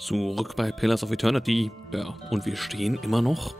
Zurück bei Pillars of Eternity. Ja, und wir stehen immer noch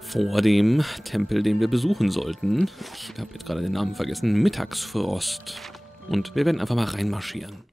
vor dem Tempel, den wir besuchen sollten. Ich habe jetzt gerade den Namen vergessen. Mittagsfrost. Und wir werden einfach mal reinmarschieren.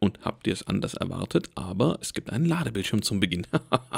Und habt ihr es anders erwartet, aber es gibt einen Ladebildschirm zum Beginn.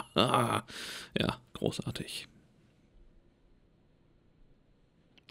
ja, großartig.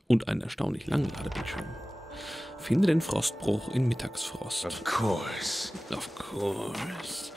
Und einen erstaunlich langen Ladebildschirm. Finde den Frostbruch in Mittagsfrost. Of course. Of course.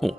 Oh.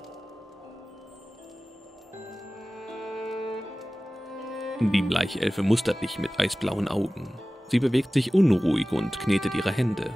Die Bleichelfe mustert dich mit eisblauen Augen. Sie bewegt sich unruhig und knetet ihre Hände.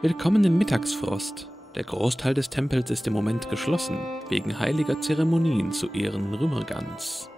Willkommen im Mittagsfrost. Der Großteil des Tempels ist im Moment geschlossen, wegen heiliger Zeremonien zu Ehren Rümmergans.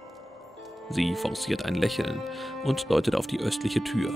Sie forciert ein Lächeln und deutet auf die östliche Tür.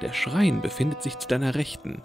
Der Schrein befindet sich zu deiner Rechten.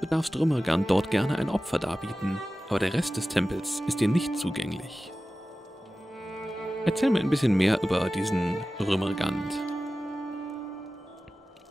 Du darfst Rümmergant dort gerne ein Opfer darbieten, aber der Rest des Tempels ist dir nicht zugänglich. Erzähl mir ein bisschen mehr über diesen Rümmergant.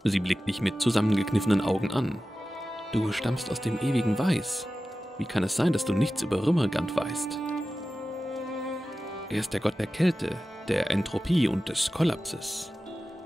Sie blickt dich mit zusammengekniffenen Augen an. Du stammst aus dem ewigen Weiß. Wie kann es sein, dass du nichts über Rümmergant weißt? Er ist der Gott der Kälte, der Entropie und des Kollapses.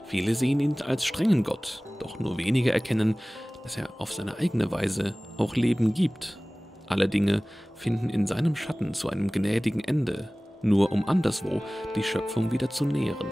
Viele sehen ihn als strengen Gott, doch nur wenige erkennen, dass er auf seine eigene Weise auch Leben gibt. Alle Dinge finden in seinem Schatten zu einem gnädigen Ende, nur um anderswo die Schöpfung wieder zu nähren.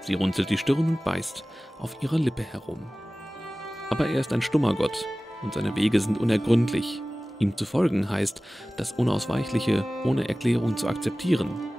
Sie runzelt die Stirn und beißt auf ihrer Lippe herum. Aber er ist ein stummer Gott und seine Wege sind unergründlich. Ihm zu folgen heißt, das Unausweichliche ohne Erklärung zu akzeptieren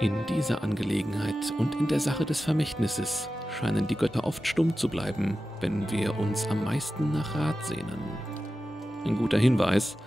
In dieser Angelegenheit und in der Sache des Vermächtnisses scheinen die Götter oft stumm zu bleiben, wenn wir uns am meisten nach Rat sehnen. Ein guter Hinweis.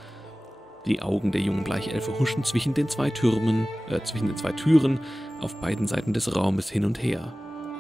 Die Augen der jungen Bleichelfe huschen zwischen den zwei Türmen, äh, zwischen den zwei Türen auf beiden Seiten des Raumes hin und her.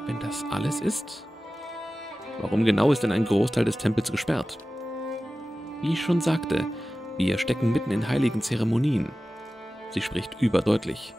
Wenn das alles ist? Warum genau ist denn ein Großteil des Tempels gesperrt? Wie ich schon sagte, wir stecken mitten in heiligen Zeremonien. Sie spricht überdeutlich.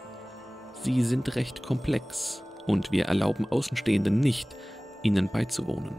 Sie sind recht komplex und wir erlauben Außenstehenden nicht, ihnen beizuwohnen.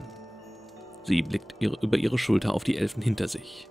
Sie blickt über ihre Schulter auf die Elfen hinter sich.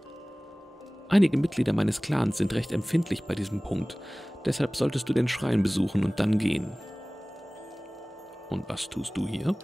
Einige Mitglieder meines Clans sind recht empfindlich bei diesem Punkt, deshalb solltest du den Schrein besuchen und dann gehen. Und was tust du hier?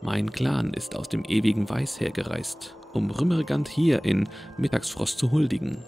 Mein Clan ist aus dem ewigen Weiß hergereist, um Rümmergant hier in Mittagsfrost zu huldigen.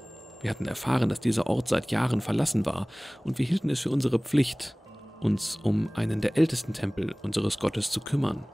Wir hatten erfahren, dass dieser Ort seit Jahren verlassen war, und wir hielten es für unsere Pflicht, uns um einen der ältesten Tempel unseres Gottes zu kümmern.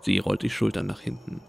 Sie rollt die Schultern nach hinten.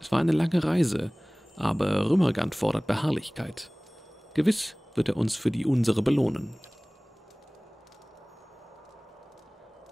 Es war eine lange Reise, aber Rümmergant fordert Beharrlichkeit. Gewiss wird er uns für die unsere belohnen.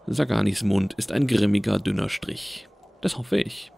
Saganis Mund ist ein grimmiger, dünner Strich. Das hoffe ich.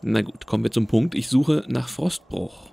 Na gut, kommen wir zum Punkt. Ich suche nach Frostbruch.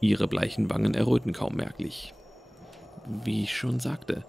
Ihre bleichen Wangen erröten kaum merklich. Wie ich schon sagte,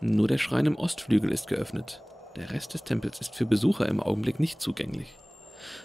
nur der Schrein im Ostflügel ist geöffnet. Der Rest des Tempels ist für Besucher im Augenblick nicht zugänglich.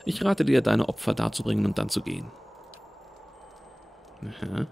Ich rate dir, deine Opfer darzubringen und dann zu gehen. Aha.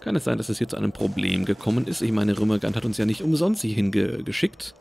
Kann es sein, dass es hier zu einem Problem gekommen ist? Ich meine, Rümmergant hat uns ja nicht umsonst hier hingeschickt.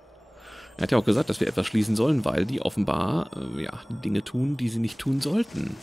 Er hat ja auch gesagt, dass wir etwas schließen sollen, weil die offenbar äh, ja, Dinge tun, die sie nicht tun sollten.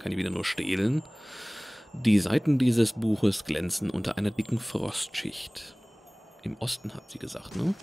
Kann ich wieder nur stehlen. Die Seiten dieses Buches glänzen unter einer dicken Frostschicht. Im Osten hat sie gesagt, ne?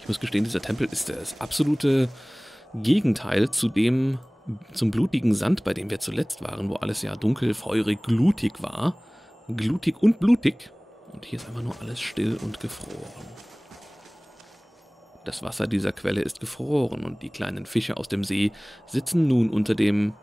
Ich muss gestehen, dieser Tempel ist das absolute Gegenteil zu dem, zum blutigen Sand, bei dem wir zuletzt waren, wo alles ja dunkel, feurig, glutig war. Glutig und blutig. Und hier ist einfach nur alles still und gefroren. Das Wasser dieser Quelle ist gefroren und die kleinen Fische aus dem See sitzen nun unter dem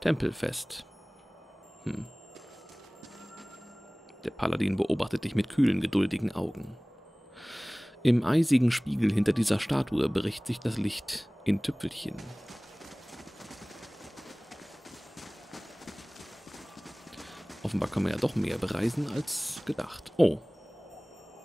Tempel fest. Hm. Der Paladin beobachtet dich mit kühlen, geduldigen Augen. Im eisigen Spiegel hinter dieser Statue bricht sich das Licht in Tüpfelchen. Offenbar kann man ja doch mehr bereisen als gedacht. Oh,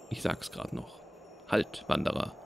ich sag's gerade noch. Halt, Wanderer.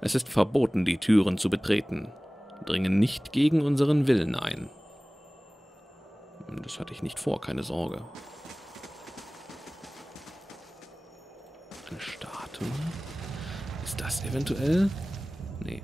Es ist verboten, die Türen zu betreten. Dringen nicht gegen unseren Willen ein. Das hatte ich nicht vor, keine Sorge. Eine Statue? Ist das eventuell? Nee.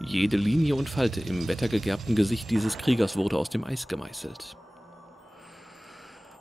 Jede Linie und Falte im wettergegerbten Gesicht dieses Kriegers wurde aus dem Eis gemeißelt.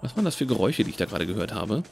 Was waren das für Geräusche, die ich da gerade gehört habe?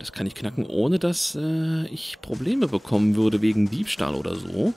Das kann ich knacken, ohne dass äh, ich Probleme bekommen würde wegen Diebstahl oder so.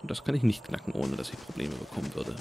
Und das kann ich nicht knacken, ohne dass ich Probleme bekommen würde.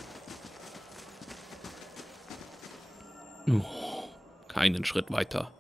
Oh, keinen Schritt weiter.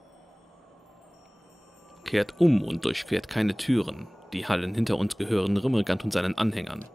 Kehrt um und durchquert keine Türen. Die Hallen hinter uns gehören Rimmergant und seinen Anhängern.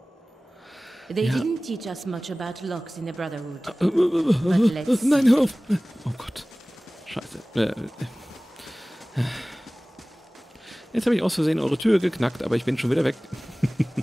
They Ja. didn't teach us much about locks in the Brotherhood. Äh, äh, äh, But let's Nein, hör auf. Oh Gott. Scheiße. Äh, äh. Jetzt habe ich aus Versehen eure Tür geknackt, aber ich bin schon wieder weg.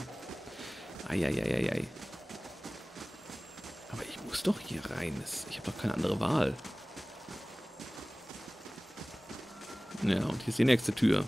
Eieieiei. Aber ich muss doch hier rein. Ich habe doch keine andere Wahl. Ja, und hier ist die nächste Tür.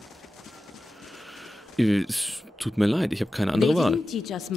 Es tut mir leid, ich habe keine andere Wahl. didn't teach us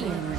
Here.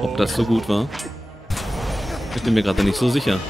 Ob das so gut war? Ich bin mir gerade nicht so sicher.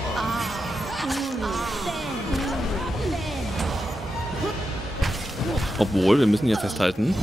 Obwohl, wir müssen ja festhalten,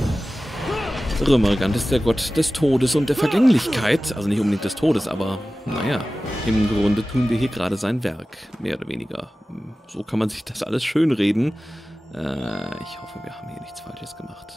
Römergant ist der Gott des Todes und der Vergänglichkeit. Also nicht unbedingt des Todes, aber naja, im Grunde tun wir hier gerade sein Werk, mehr oder weniger. So kann man sich das alles schönreden. Äh, ich hoffe, wir haben hier nichts Falsches gemacht.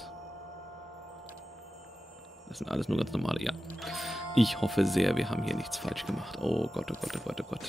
Das sind alles nur ganz normale, ja. Ich hoffe sehr, wir haben hier nichts falsch gemacht. Oh Gott, oh Gott, oh Gott, oh Gott.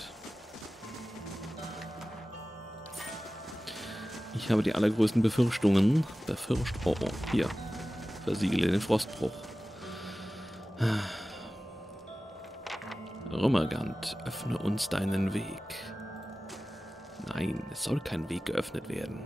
Ich habe die allergrößten Befürchtungen. Befürcht. Oh, oh, hier. Versiegle den Frostbruch. Rümmergant, öffne uns deinen Weg. Nein, es soll kein Weg geöffnet werden.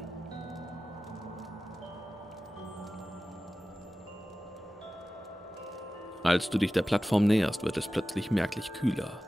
Als du dich der Plattform näherst, wird es plötzlich merklich kühler.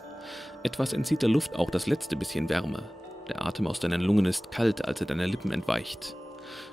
Etwas entzieht der Luft auch das letzte bisschen Wärme. Der Atem aus deinen Lungen ist kalt, als er deine Lippen entweicht.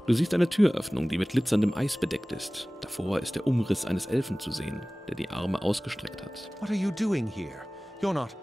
Du siehst eine Türöffnung, die mit glitzerndem Eis bedeckt ist. Davor ist der Umriss eines Elfen zu sehen, der die Arme ausgestreckt hat. What are you doing here? You're not.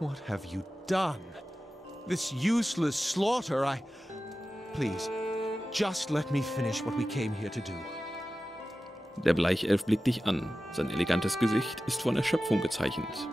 What have you done? This useless slaughter, I. Please, just let me finish what we came here to do. Der Bleichelf blickt dich an. Sein elegantes Gesicht ist von Erschöpfung gezeichnet.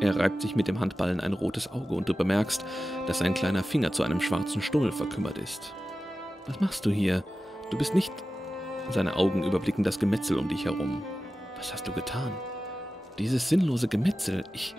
Er reibt sich mit dem Handballen ein rotes Auge und du bemerkst, dass sein kleiner Finger zu einem schwarzen Stummel verkümmert ist. Was machst du hier? Du bist nicht. Seine Augen überblicken das Gemetzel um dich herum. Was hast du getan? Dieses sinnlose Gemetzel. Ich.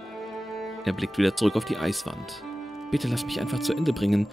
Er blickt wieder zurück auf die Eiswand. Bitte lass mich einfach zu Ende bringen,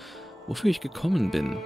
wofür ich gekommen bin.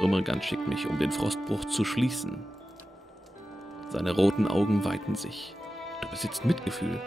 Rümmergant schickt mich, um den Frostbruch zu schließen. Seine roten Augen weiten sich. Du besitzt Mitgefühl.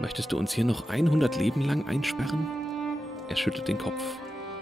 Möchtest du uns hier noch 100 Leben lang einsperren? Er schüttelt den Kopf.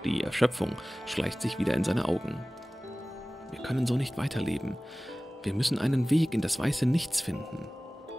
Die Erschöpfung schleicht sich wieder in seine Augen. Wir können so nicht weiterleben. Wir müssen einen Weg in das weiße Nichts finden.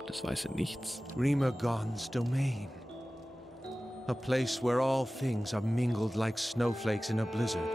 Das weiße Nichts? Remergon's domain. A place where all things are mingled like snowflakes in a blizzard.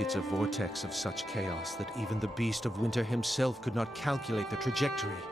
It's a vortex of such chaos that even the beast of winter himself could not calculate the trajectory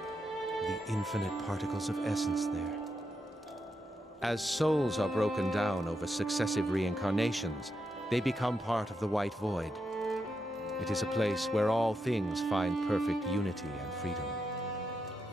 the infinite particles of essence there. As souls are broken down over successive reincarnations, they become part of the White Void. It is a place where all things find perfect unity and freedom.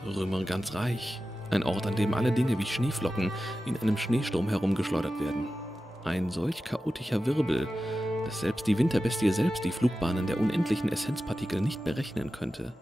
Römer ganz reich. Ein Ort, an dem alle Dinge wie Schneeflocken in einem Schneesturm herumgeschleudert werden. Ein solch chaotischer Wirbel, dass selbst die Winterbestie selbst die Flugbahnen der unendlichen Essenzpartikel nicht berechnen könnte.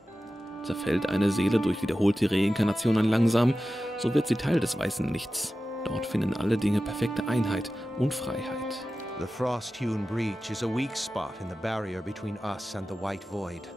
Zerfällt eine Seele durch wiederholte Reinkarnationen langsam, so wird sie Teil des weißen Nichts. Dort finden alle Dinge perfekte Einheit und Freiheit. The frost-hewn breach is a weak spot in the barrier between us and the White Void.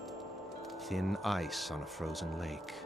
Thin ice on a frozen lake.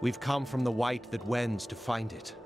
We've come from the White that wends to find it.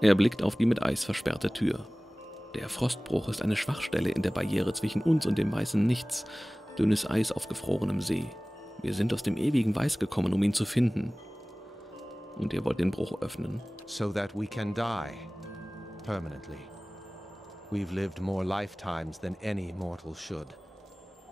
Er blickt auf die mit Eis versperrte Tür. Der Frostbruch ist eine Schwachstelle in der Barriere zwischen uns und dem weißen Nichts, dünnes Eis auf gefrorenem See. Wir sind aus dem ewigen Weiß gekommen, um ihn zu finden. Und ihr wollt den Bruch öffnen. So that we can die. Permanently. We've lived more lifetimes than any mortal should.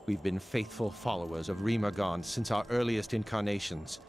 We've been faithful followers of Rimergond since our earliest incarnations.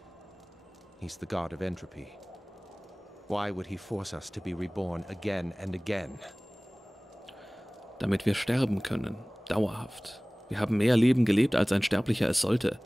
He's the god of entropy. Why would he force us to be reborn again and again? Damit wir sterben können. Dauerhaft. Wir haben mehr Leben gelebt, als ein Sterblicher es sollte.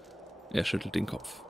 Er schüttelt den Kopf.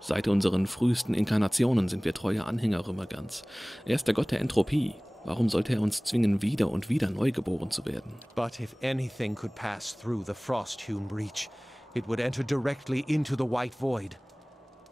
Seit unseren frühesten Inkarnationen sind wir treue Anhänger Römergans. Er ist der Gott der Entropie. Warum sollte er uns zwingen, wieder und wieder neu geboren zu werden? But if anything could pass through the frost-hewn breach, it would enter directly into the White Void.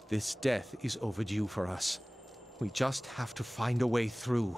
This death is overdue for us. We just have to find a way through.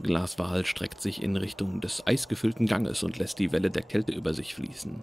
Glaswal streckt sich in Richtung des eisgefüllten Ganges und lässt die Welle der Kälte über sich fließen.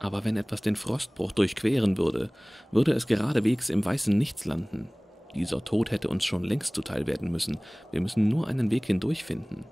Aber wenn etwas den Frostbruch durchqueren würde, würde es geradewegs im weißen Nichts landen. Dieser Tod hätte uns schon längst zuteil werden müssen. Wir müssen nur einen Weg hindurch finden.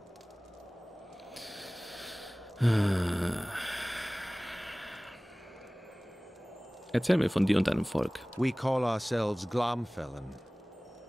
Erzähl mir von dir und deinem Volk. We call ourselves Glomfellen.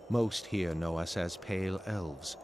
Most here know us as Pale Elves.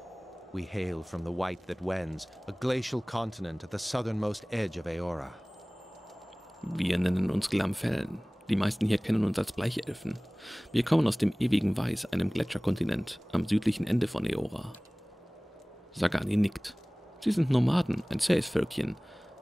We hail from the White that wends, a glacial continent at the southernmost edge of Aora. Wir nennen uns Glamfellen. Die meisten hier kennen uns als Bleichelfen. Wir kommen aus dem ewigen Weiß, einem Gletscherkontinent, am südlichen Ende von Eora. Sagani nickt. Sie sind Nomaden, ein zähes Völkchen.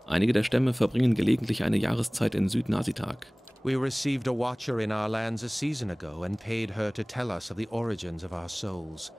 Einige der Stämme verbringen gelegentlich eine Jahreszeit in Südnasitag. We received a watcher in our lands a season ago and paid her to tell us of the origins of our souls.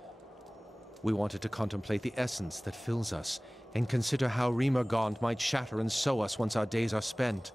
We wanted to contemplate the essence that fills us and consider how Remergond might shatter and sow us once our days are spent.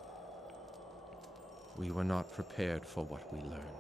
We were not prepared for what we learned.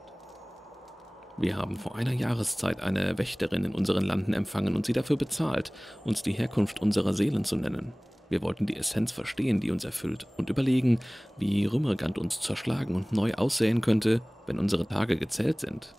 Wir haben vor einer Jahreszeit eine Wächterin in unseren Landen empfangen und sie dafür bezahlt, uns die Herkunft unserer Seelen zu nennen. Wir wollten die Essenz verstehen, die uns erfüllt, und überlegen, wie Rümmergand uns zerschlagen und neu aussehen könnte, wenn unsere Tage gezählt sind.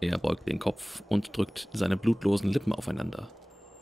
Er beugt den Kopf und drückt seine blutlosen Lippen aufeinander.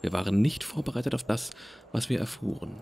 Wir waren nicht vorbereitet auf das, was wir erfuhren.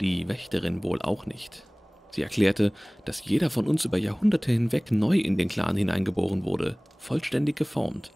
Die Wächterin wohl auch nicht. Sie erklärte, dass jeder von uns über Jahrhunderte hinweg neu in den Clan hineingeboren wurde, vollständig geformt.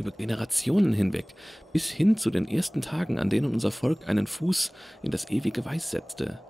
Über Generationen hinweg, bis hin zu den ersten Tagen, an denen unser Volk einen Fuß in das ewige Weiß setzte.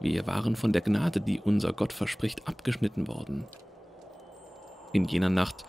Wir waren von der Gnade, die unser Gott verspricht, abgeschnitten worden. In jener Nacht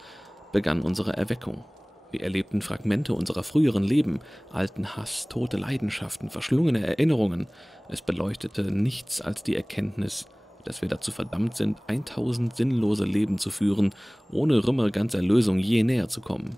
begann unsere Erweckung. Wir erlebten Fragmente unserer früheren Leben, alten Hass, tote Leidenschaften, verschlungene Erinnerungen. Es beleuchtete nichts als die Erkenntnis, dass wir dazu verdammt sind, 1000 sinnlose Leben zu führen, ohne Rümmergans Erlösung je näher zu kommen.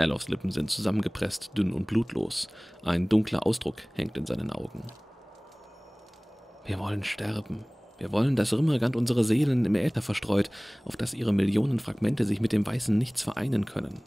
Erlofs Lippen sind zusammengepresst, dünn und blutlos. Ein dunkler Ausdruck hängt in seinen Augen. Wir wollen sterben, wir wollen, dass Rimmergand unsere Seelen im Äther verstreut, auf dass ihre Millionen Fragmente sich mit dem weißen Nichts vereinen können.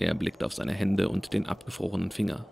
Er blickt auf seine Hände und den abgefrorenen Finger.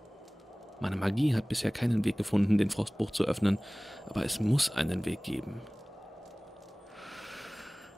Meine Magie hat bisher keinen Weg gefunden, den Frostbruch zu öffnen, aber es muss einen Weg geben.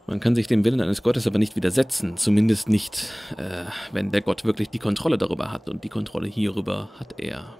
Man kann sich dem Willen eines Gottes aber nicht widersetzen, zumindest nicht, äh, wenn der Gott wirklich die Kontrolle darüber hat, und die Kontrolle hierüber hat er.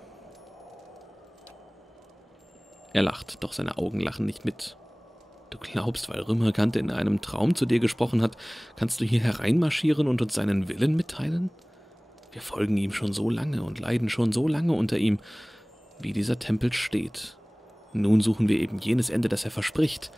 Er lacht, doch seine Augen lachen nicht mit. Du glaubst, weil Rümmerkante in einem Traum zu dir gesprochen hat, kannst du hier hereinmarschieren und uns seinen Willen mitteilen? Wir folgen ihm schon so lange und leiden schon so lange unter ihm, wie dieser Tempel steht. Nun suchen wir eben jenes Ende, das er verspricht.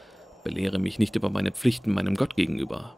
Belehre mich nicht über meine Pflichten meinem Gott gegenüber.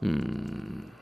Hm.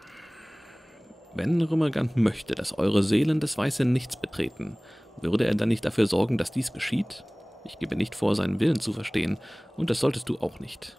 Wenn Rümmergant möchte, dass eure Seelen das weiße Nichts betreten, würde er dann nicht dafür sorgen, dass dies geschieht? Ich gebe nicht vor, seinen Willen zu verstehen, und das solltest du auch nicht.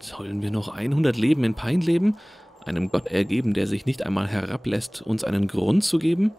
Sollen wir noch 100 Leben in Pein leben? Einem Gott ergeben, der sich nicht einmal herablässt, uns einen Grund zu geben?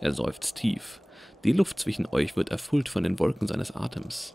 Er seufzt tief. Die Luft zwischen euch wird erfüllt von den Wolken seines Atems.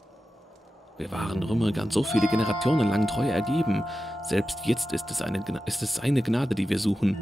Wir waren Rümmergand so viele Generationen lang treu ergeben. Selbst jetzt ist es, eine, ist es seine Gnade, die wir suchen.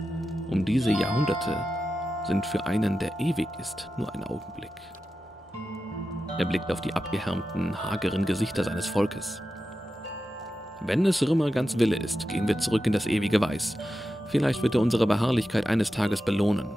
Um diese Jahrhunderte sind für einen, der ewig ist, nur ein Augenblick. Er blickt auf die abgehärmten, hageren Gesichter seines Volkes. Wenn es Rimmergans Wille ist, gehen wir zurück in das ewige Weiß. Vielleicht wird er unsere Beharrlichkeit eines Tages belohnen.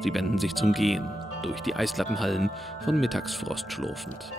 Sie wenden sich zum Gehen, durch die Eislattenhallen, von Mittagsfrost schlurfend.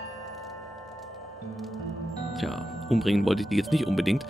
Tja, umbringen wollte ich die jetzt nicht unbedingt.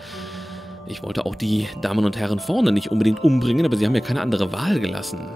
Ich wollte auch die Damen und Herren vorne nicht unbedingt umbringen, aber sie haben mir keine andere Wahl gelassen.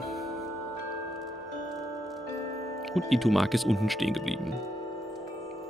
Und Itumak ist unten stehen geblieben.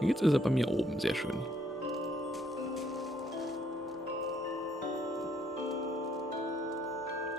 Jetzt ist er bei mir oben, sehr schön.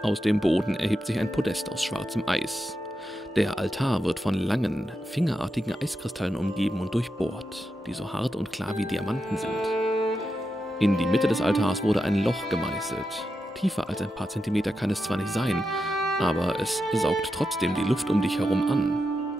Aus dem Boden erhebt sich ein Podest aus schwarzem Eis. Der Altar wird von langen, fingerartigen Eiskristallen umgeben und durchbohrt, die so hart und klar wie Diamanten sind. In die Mitte des Altars wurde ein Loch gemeißelt. Tiefer als ein paar Zentimeter kann es zwar nicht sein, aber es saugt trotzdem die Luft um dich herum an.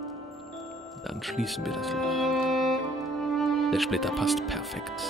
Dann schließen wir das Loch. Der Splitter passt perfekt.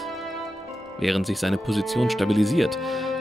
Während sich seine Position stabilisiert,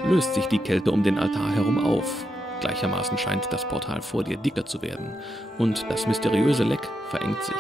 löst sich die Kälte um den Altar herum auf. Gleichermaßen scheint das Portal vor dir dicker zu werden und das mysteriöse Leck verengt sich.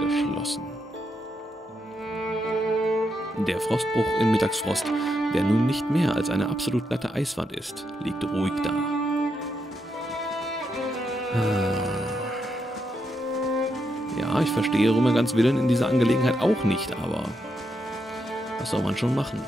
Geschlossen. Der Frostbruch in Mittagsfrost, der nun nicht mehr als eine absolut glatte Eiswand ist, liegt ruhig da. Ja, ich verstehe Römergans Willen in dieser Angelegenheit auch nicht, aber was soll man schon machen?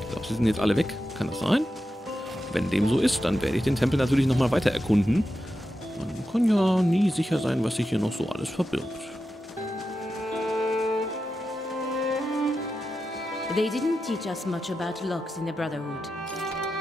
Ich glaube, sie sind jetzt alle weg. Kann das sein? Wenn dem so ist, dann werde ich den Tempel natürlich nochmal weiter erkunden. Man kann ja nie sicher sein, was sich hier noch so alles verbirgt. They didn't teach us much about locks in the Brotherhood.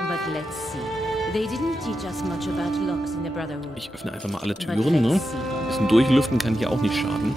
But let's see. They didn't teach us much about locks in the Brotherhood. Ich öffne einfach mal alle Türen, ne? Ein bisschen durchlüften kann hier auch nicht schaden.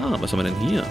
Ah, was haben wir denn hier?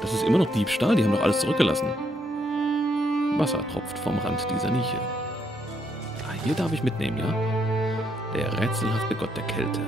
Das ist immer noch Diebstahl, die haben doch alles zurückgelassen. Wasser tropft vom Rand dieser Nische. Ah, hier darf ich mitnehmen, ja? Der rätselhafte Gott der Kälte.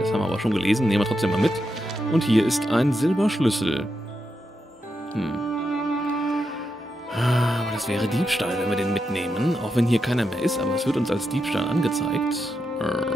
Das haben wir aber schon gelesen, nehmen wir trotzdem mal mit. Und hier ist ein Silberschlüssel. Hm. Ah, Aber das wäre Diebstahl, wenn wir den mitnehmen. Auch wenn hier keiner mehr ist, aber es wird uns als Diebstahl angezeigt. Äh,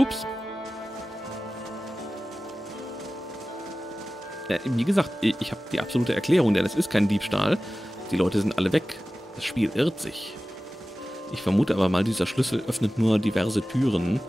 Ups. Ja, wie gesagt, ich habe die absolute Erklärung, denn es ist kein Diebstahl. Die Leute sind alle weg. Das Spiel irrt sich. Ich vermute aber mal, dieser Schlüssel öffnet nur diverse Türen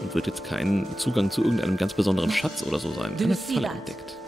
und wird jetzt keinen Zugang zu irgendeinem ganz besonderen Schatz oder so sein. Eine Falle entdeckt.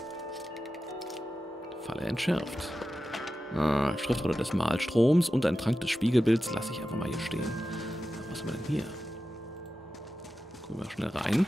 Falle entschärft. Ah, Schriftrolle des Malstroms und ein Trank des Spiegelbilds lasse ich einfach mal hier stehen. Was haben wir denn hier? Gucken wir schnell rein.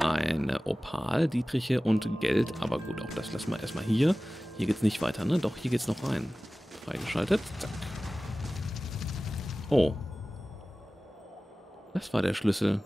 Eine Opal, Dietriche und Geld. Aber gut, auch das lassen wir erstmal hier. Hier geht es nicht weiter, ne? Doch, hier geht es noch rein. Freigeschaltet. Zack. Oh. Das war der Schlüssel.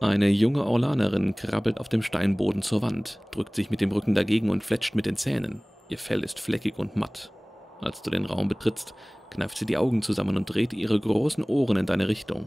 Eine junge Orlanerin krabbelt auf dem Steinboden zur Wand, drückt sich mit dem Rücken dagegen und fletscht mit den Zähnen. Ihr Fell ist fleckig und matt. Als du den Raum betrittst, kneift sie die Augen zusammen und dreht ihre großen Ohren in deine Richtung.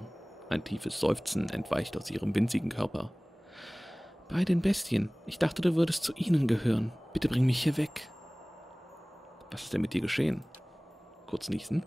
Ein tiefes Seufzen entweicht aus ihrem winzigen Körper. Bei den Bestien. Ich dachte, du würdest zu ihnen gehören. Bitte bring mich hier weg. Was ist denn mit dir geschehen? Kurz niesen.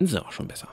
So, schon besser.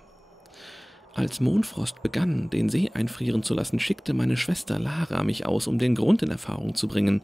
Als Mondfrost begann, den See einfrieren zu lassen, schickte meine Schwester Lara mich aus, um den Grund in Erfahrung zu bringen.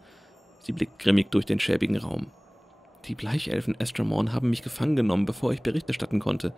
Sie blickt grimmig durch den schäbigen Raum. Die Bleichelfen Estramorn haben mich gefangen genommen, bevor ich Bericht erstatten konnte.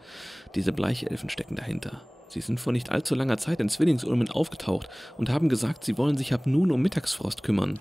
Diese Bleichelfen stecken dahinter. Sie sind vor nicht allzu langer Zeit in Zwillingsulmen aufgetaucht und haben gesagt, sie wollen sich ab nun um Mittagsfrost kümmern.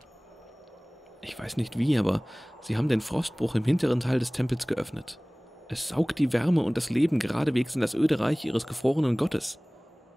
Ich weiß nicht wie, aber sie haben den Frostbruch im hinteren Teil des Tempels geöffnet. Es saugt die Wärme und das Leben geradewegs in das öde Reich ihres gefrorenen Gottes.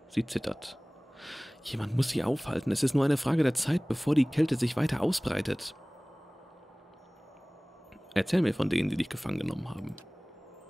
Sie zittert. Jemand muss sie aufhalten. Es ist nur eine Frage der Zeit, bevor die Kälte sich weiter ausbreitet. Erzähl mir von denen, die dich gefangen genommen haben.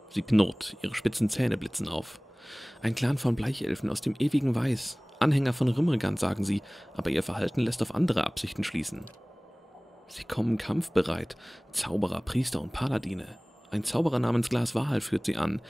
Sie knurrt, ihre spitzen Zähne blitzen auf. Ein Clan von Bleichelfen aus dem ewigen Weiß. Anhänger von Rimmergand, sagen sie, aber ihr Verhalten lässt auf andere Absichten schließen. Sie kommen kampfbereit, Zauberer, Priester und Paladine. Ein Zauberer namens Glas Wahl führt sie an.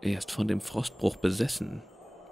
Er ist von dem Frostbruch besessen.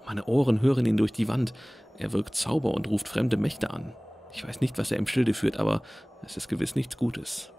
Meine Ohren hören ihn durch die Wand. Er wirkt Zauber und ruft fremde Mächte an. Ich weiß nicht, was er im Schilde führt, aber es ist gewiss nichts Gutes.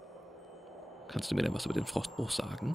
Kannst du mir denn was über den Frostbruch sagen?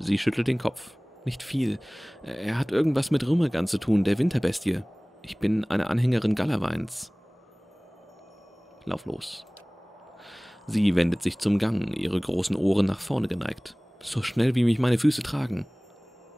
Sie schüttelt den Kopf. Nicht viel. Er hat irgendwas mit Rümmergan zu tun, der Winterbestie. Ich bin eine Anhängerin Galaweins. Lauf los. Sie wendet sich zum Gang, ihre großen Ohren nach vorne geneigt. So schnell, wie mich meine Füße tragen.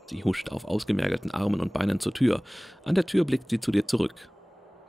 Sie huscht auf ausgemergelten Armen und Beinen zur Tür. An der Tür blickt sie zu dir zurück.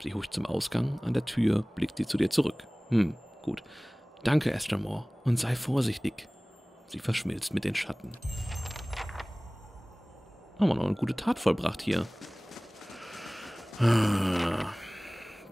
Sie huscht zum Ausgang, an der Tür blickt sie zu dir zurück. Hm, gut. Danke, Estramore, und sei vorsichtig. Sie verschmilzt mit den Schatten. Haben wir noch eine gute Tat vollbracht hier. Ah,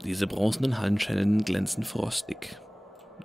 diese bronzenen Hallenschellen glänzen frostig.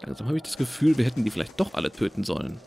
Langsam habe ich das Gefühl, wir hätten die vielleicht doch alle töten sollen.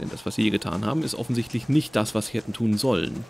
Denn das, was sie hier getan haben, ist offensichtlich nicht das, was sie hätten tun sollen.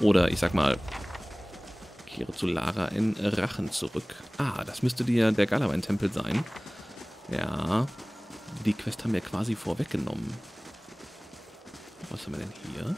Oder, ich sag mal, kehre zu Lara in Rachen zurück. Ah, das müsste der, der Galawein-Tempel sein. Ja, die Quest haben wir quasi vorweggenommen. Was haben wir denn hier?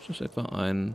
Ist das etwa ein...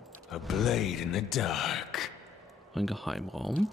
Ein Geheimraum?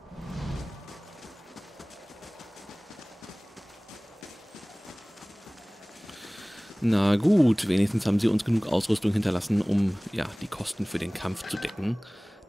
Na gut, wenigstens haben sie uns genug Ausrüstung hinterlassen, um ja die Kosten für den Kampf zu decken.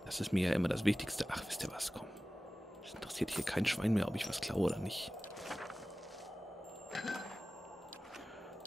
Das ist mir ja immer das Wichtigste. Ach, wisst ihr was? Komm. Es interessiert hier kein Schwein mehr, ob ich was klaue oder nicht.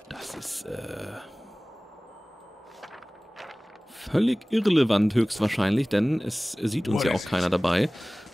Das ist, äh... Völlig irrelevant höchstwahrscheinlich, denn es sieht uns ja auch keiner dabei.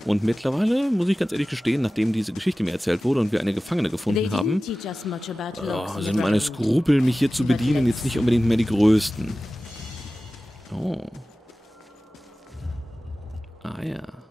Und mittlerweile, muss ich ganz ehrlich gestehen, nachdem diese Geschichte mir erzählt wurde und wir eine Gefangene gefunden haben, oh, sind meine Skrupel, mich hier zu bedienen, jetzt nicht unbedingt mehr die größten. Oh. Ah.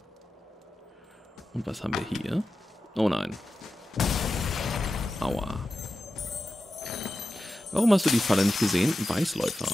Und was haben wir hier? Oh nein. Aua. Warum hast du die Falle nicht gesehen? Weißläufer.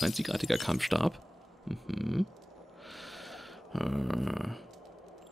Einzigartiger Kampfstab. Mhm. Äh.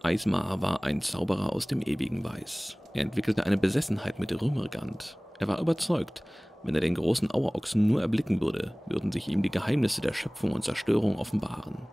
Eismar war ein Zauberer aus dem ewigen Weiß. Er entwickelte eine Besessenheit mit Rümmergand. Er war überzeugt, wenn er den großen Auerochsen nur erblicken würde, würden sich ihm die Geheimnisse der Schöpfung und Zerstörung offenbaren.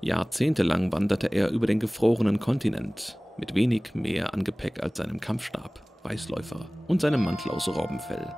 Jahrzehntelang wanderte er über den gefrorenen Kontinent, mit wenig mehr an Gepäck als seinem Kampfstab, Weißläufer und seinem Mantel aus Robbenfell.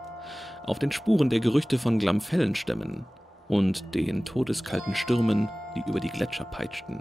Auf den Spuren der Gerüchte von Glamfellenstämmen und den todeskalten Stürmen, die über die Gletscher peitschten,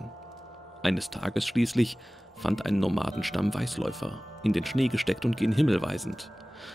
eines Tages schließlich fand ein Nomadenstamm Weißläufer, in den Schnee gesteckt und gen Himmel weisend.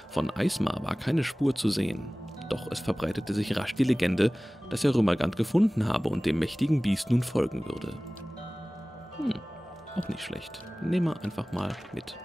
Von Eismar war keine Spur zu sehen, doch es verbreitete sich rasch die Legende, dass er Rümmergand gefunden habe und dem mächtigen Biest nun folgen würde. Hm, auch nicht schlecht. Nehmen wir einfach mal mit.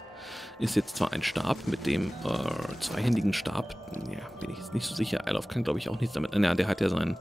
Ist jetzt zwar ein Stab mit dem äh, zweihändigen Stab, ja, bin ich jetzt nicht so sicher. Eilauf kann, glaube ich, auch nichts damit. Ja, der hat ja sein,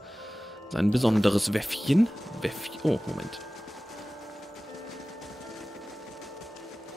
sein besonderes Wäffchen. Wäffchen. Oh, Moment.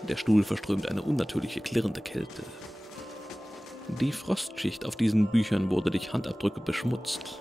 Der Stuhl verströmt eine unnatürliche klirrende Kälte. Die Frostschicht auf diesen Büchern wurde durch Handabdrücke beschmutzt.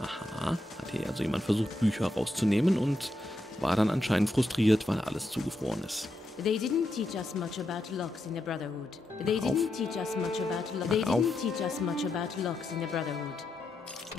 Aha, hat hier also jemand versucht, Bücher rauszunehmen und war dann anscheinend frustriert, weil alles zugefroren ist. They didn't teach us much about locks in the Brotherhood. They didn't teach us much about locks. They didn't teach us much about locks in the Brotherhood.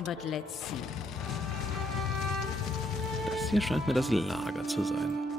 But let's see. Das hier scheint mir das Lager zu sein.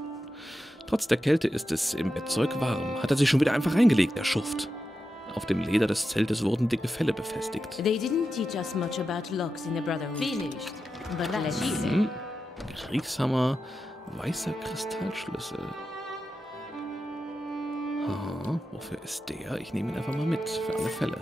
Trotz der Kälte ist es im Bettzeug warm. Hat er sich schon wieder einfach reingelegt, der Schuft. Auf dem Leder des Zeltes wurden dicke Felle befestigt. They didn't teach us much about locks in the Brotherhood. Finished. But let's see. Hm. Kriegshammer, weißer Kristallschlüssel. Aha, wofür ist der? Ich nehme ihn einfach mal mit, für alle Fälle.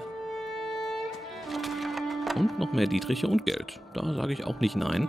Und noch mehr Dietriche und Geld. Da sage ich auch nicht nein.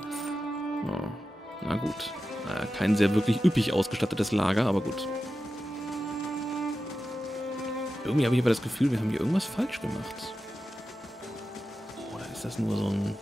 Oh, na gut. Kein sehr wirklich üppig ausgestattetes Lager, aber gut. Irgendwie habe ich aber das Gefühl, wir haben hier irgendwas falsch gemacht. Oder ist das nur so ein...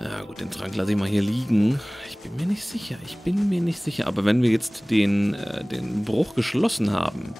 Ja gut, den Trank lasse ich mal hier liegen. Ich bin mir nicht sicher, ich bin mir nicht sicher. Aber wenn wir jetzt den, äh, den Bruch geschlossen haben,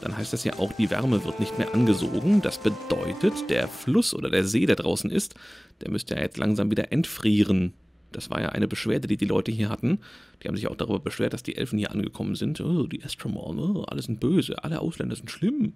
dann heißt das ja auch, die Wärme wird nicht mehr angesogen. Das bedeutet, der Fluss oder der See, der draußen ist, der müsste ja jetzt langsam wieder entfrieren. Das war ja eine Beschwerde, die die Leute hier hatten. Die haben sich auch darüber beschwert, dass die Elfen hier angekommen sind. Oh, die Estromorn, oh, alle sind böse, alle Ausländer sind schlimm.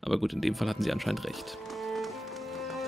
Aber gut, in dem Fall hatten sie anscheinend recht.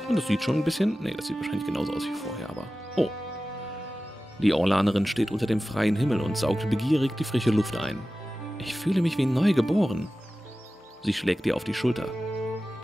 Und das sieht schon ein bisschen... Nee, das sieht wahrscheinlich genauso aus wie vorher, aber... Oh. Die Orlanerin steht unter dem freien Himmel und saugt begierig die frische Luft ein. Ich fühle mich wie neu geboren. Sie schlägt dir auf die Schulter.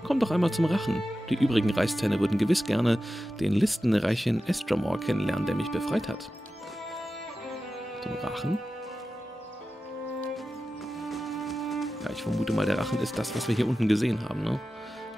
Komm doch einmal zum Rachen. Die übrigen Reißzähne würden gewiss gerne den listenreichen Estramor kennenlernen, der mich befreit hat. Zum Rachen? Ja, ich vermute mal, der Rachen ist das, was wir hier unten gesehen haben, ne?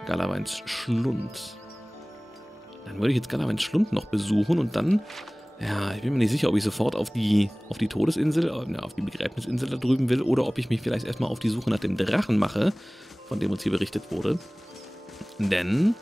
Galaweins Schlund. Dann würde ich jetzt Galaweins Schlund noch besuchen und dann... Ja, ich bin mir nicht sicher, ob ich sofort auf die, auf die Todesinsel, äh, auf die Begräbnisinsel da drüben will oder ob ich mich vielleicht erstmal auf die Suche nach dem Drachen mache, von dem uns hier berichtet wurde. Denn...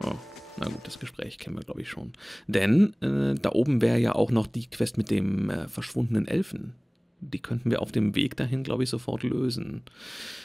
Oh, na gut, das Gespräch kennen wir, glaube ich, schon. Denn äh, da oben wäre ja auch noch die Quest mit dem äh, verschwundenen Elfen. Die könnten wir auf dem Weg dahin, glaube ich, sofort lösen.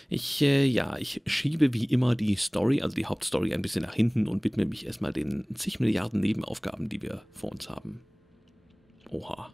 Ich, äh, ja, ich schiebe wie immer die Story, also die Hauptstory, ein bisschen nach hinten und widme mich erstmal den zig Milliarden Nebenaufgaben, die wir vor uns haben. Oha.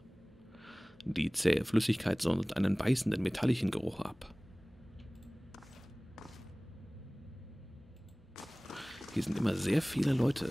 Die zähe Flüssigkeit sondert einen beißenden, metallischen Geruch ab. Hier sind immer sehr viele Leute.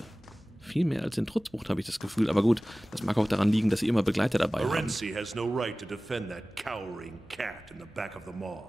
Viel mehr als in Trutzbucht habe ich das Gefühl. Aber gut, das mag auch daran liegen, dass sie immer Begleiter dabei haben. has no right to defend that cowering cat in the back of the maw.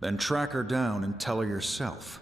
Then track her down and tell her yourself.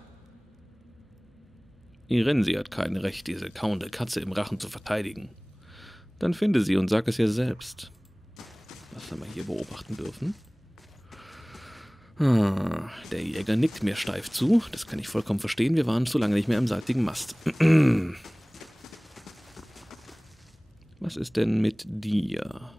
Irensi hat kein Recht, diese kauende Katze im Rachen zu verteidigen. Dann finde sie und sag es ihr selbst. Was haben wir hier beobachten dürfen? Ah, der Jäger nickt mir steif zu. Das kann ich vollkommen verstehen. Wir waren zu lange nicht mehr im seitigen Mast. Was ist denn mit dir?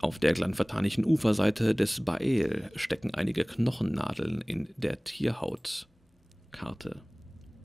Auf der glanfatanischen Uferseite des Bael stecken einige Knochennadeln in der Tierhautkarte.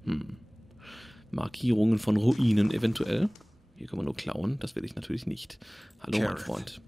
Hm. Markierungen von Ruinen eventuell? Hier kann man nur klauen, das will ich natürlich nicht. Hallo, Gareth, mein Freund.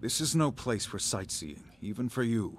This is no place for sightseeing, even for you.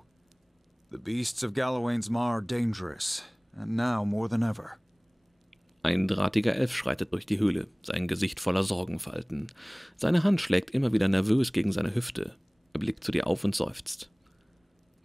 The beasts of Galloway's Mar are dangerous, and now more than ever. Ein drahtiger Elf schreitet durch die Höhle, sein Gesicht voller Sorgenfalten. Seine Hand schlägt immer wieder nervös gegen seine Hüfte. Er blickt zu dir auf und seufzt.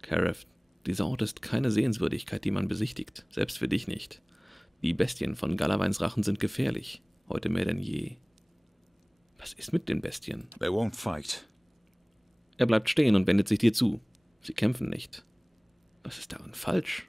Kareth, dieser Ort ist keine Sehenswürdigkeit, die man besichtigt, selbst für dich nicht. Die Bestien von Galaweins Rachen sind gefährlich, heute mehr denn je. Was ist mit den Bestien? They won't fight. Er bleibt stehen und wendet sich dir zu. Sie kämpfen nicht. Was ist daran falsch?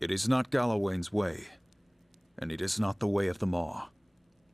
It is not Galawain's way and it is not the way of the Maw.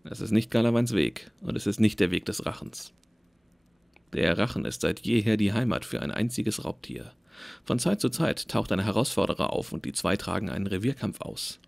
Es ist nicht Galawains Weg und es ist nicht der Weg des Rachens. Der Rachen ist seit jeher die Heimat für ein einziges Raubtier. Von Zeit zu Zeit taucht ein Herausforderer auf und die zwei tragen einen Revierkampf aus.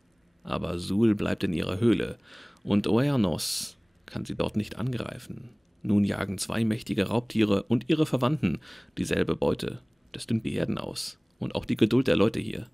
Aber Sul bleibt in ihrer Höhle und Oernos kann sie dort nicht angreifen. Nun jagen zwei mächtige Raubtiere und ihre Verwandten dieselbe Beute. Das dünnt die Herden aus und auch die Geduld der Leute hier.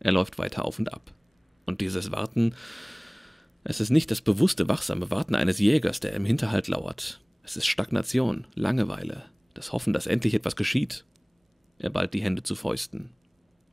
Er läuft weiter auf und ab. Und dieses Warten, es ist nicht das bewusste, wachsame Warten eines Jägers, der im Hinterhalt lauert. Es ist Stagnation, Langeweile, das Hoffen, dass endlich etwas geschieht. Er ballt die Hände zu Fäusten.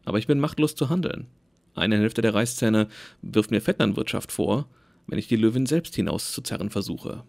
Aber ich bin machtlos zu handeln. Eine Hälfte der Reißzähne wirft mir Vetternwirtschaft vor, wenn ich die Löwin selbst hinauszuzerren versuche.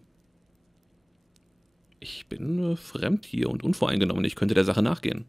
Ich bin fremd hier und unvoreingenommen, ich könnte der Sache nachgehen.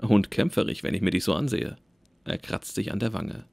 Und kämpferig, wenn ich mir dich so ansehe. Er kratzt sich an der Wange.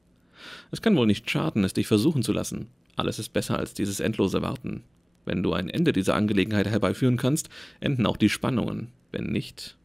Es kann wohl nicht schaden, es dich versuchen zu lassen. Alles ist besser als dieses endlose Warten. Wenn du ein Ende dieser Angelegenheit herbeiführen kannst, enden auch die Spannungen. Wenn nicht,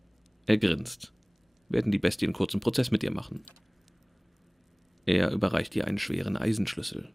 er grinst. Werden die Bestien kurzen Prozess mit dir machen. Er überreicht dir einen schweren Eisenschlüssel.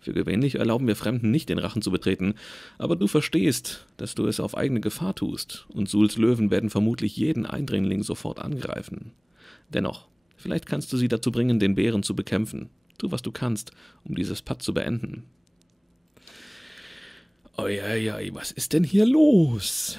Für gewöhnlich erlauben wir Fremden nicht, den Rachen zu betreten, aber du verstehst, dass du es auf eigene Gefahr tust, und Suls Löwen werden vermutlich jeden Eindringling sofort angreifen. Dennoch, Vielleicht kannst du sie dazu bringen, den Bären zu bekämpfen. Tu, was du kannst, um dieses Pad zu beenden. Eieiei, was ist denn hier los?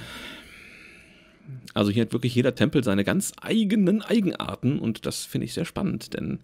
Also hier hat wirklich jeder Tempel seine ganz eigenen Eigenarten und das finde ich sehr spannend, denn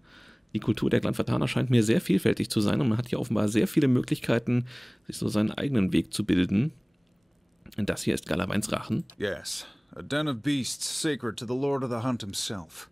die Kultur der Glanfataner scheint mir sehr vielfältig zu sein und man hat hier offenbar sehr viele Möglichkeiten, sich so seinen eigenen Weg zu bilden. Und das hier ist Galaweins Rachen. Yes, a den of beasts sacred to the Lord of the Hunt himself.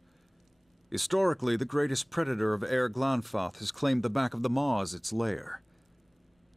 Historically, the greatest predator of Air Glanfath has claimed the back of the Maw as its lair.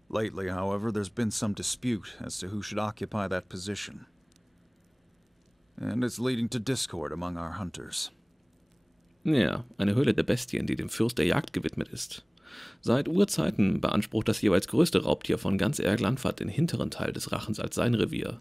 Lately, however, there's been some dispute as to who should occupy that position. And it's leading to discord among our hunters. Ja, eine Höhle der Bestien, die dem Fürst der Jagd gewidmet ist. Seit Urzeiten beansprucht das jeweils größte Raubtier von ganz Erglandfahrt den hinteren Teil des Rachens als sein Revier.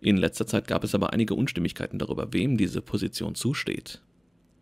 In letzter Zeit gab es aber einige Unstimmigkeiten darüber, wem diese Position zusteht.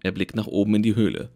Er blickt nach oben in die Höhle.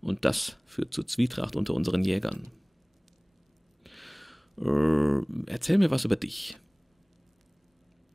Und das führt zu Zwietracht unter unseren Jägern. Äh, erzähl mir was über dich.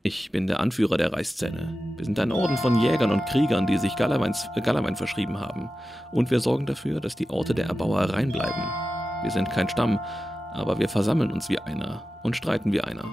Ich bin der Anführer der Reißzähne. Wir sind ein Orden von Jägern und Kriegern, die sich Galaweins, äh, Galawein verschrieben haben. Und wir sorgen dafür, dass die Orte der Erbauer rein bleiben. Wir sind kein Stamm, aber wir versammeln uns wie einer und streiten wie einer.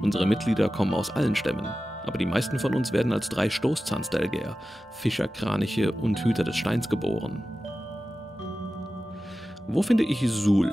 Unsere Mitglieder kommen aus allen Stämmen, aber die meisten von uns werden als drei Stoßzahnstelger, Fischer, Kraniche und Hüter des Steins geboren. Wo finde ich Sul?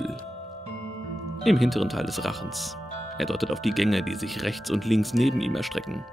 Im hinteren Teil des Rachens. Er deutet auf die Gänge, die sich rechts und links neben ihm erstrecken.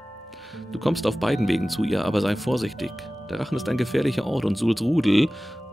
Du kommst auf beiden Wegen zu ihr, aber sei vorsichtig. Der Rachen ist ein gefährlicher Ort und Suls Rudel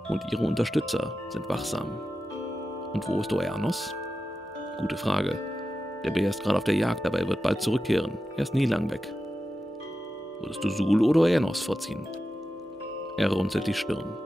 und ihre Unterstützer sind wachsam. Und wo ist Oernos? Gute Frage. Der Bär ist gerade auf der Jagd, aber er wird bald zurückkehren. Er ist nie lang weg. Würdest du Sul oder Oernos vorziehen? Er runzelt die Stirn.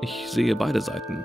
Ich sehe beide Seiten.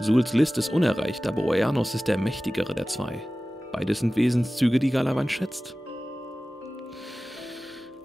Suls List ist unerreicht, aber Oernos ist der mächtigere der zwei. Beides sind Wesenszüge, die Galawan schätzt.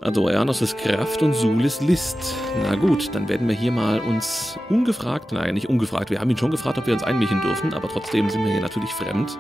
Eanos ist Kraft und Sul ist List. Na gut, dann werden wir hier mal uns ungefragt, nein, nicht ungefragt, wir haben ihn schon gefragt, ob wir uns einmischen dürfen, aber trotzdem sind wir hier natürlich fremd.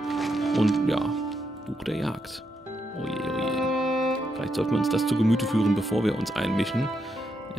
Und ja, Buch der Jagd. Oje, oje. Vielleicht sollten wir uns das zu Gemüte führen, bevor wir uns einmischen.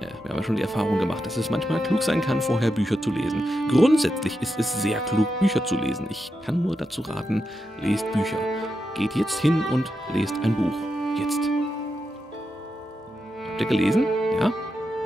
Ja, wir haben ja schon die Erfahrung gemacht, dass es manchmal klug sein kann, vorher Bücher zu lesen. Grundsätzlich ist es sehr klug, Bücher zu lesen. Ich kann nur dazu raten, lest Bücher. Geht jetzt hin und lest ein Buch. Jetzt. Habt ihr gelesen? Ja?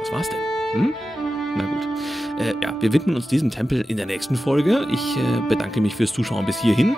Was war's denn? Hm? Na gut. Äh, ja, wir widmen uns diesem Tempel in der nächsten Folge. Ich äh, bedanke mich fürs Zuschauen bis hierhin.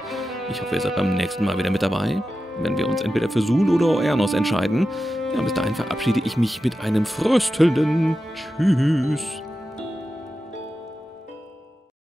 Ich hoffe, ihr seid beim nächsten Mal wieder mit dabei wenn wir uns entweder für Sul oder Ernos entscheiden. Ja, bis dahin verabschiede ich mich mit einem fröstelnden Tschüss.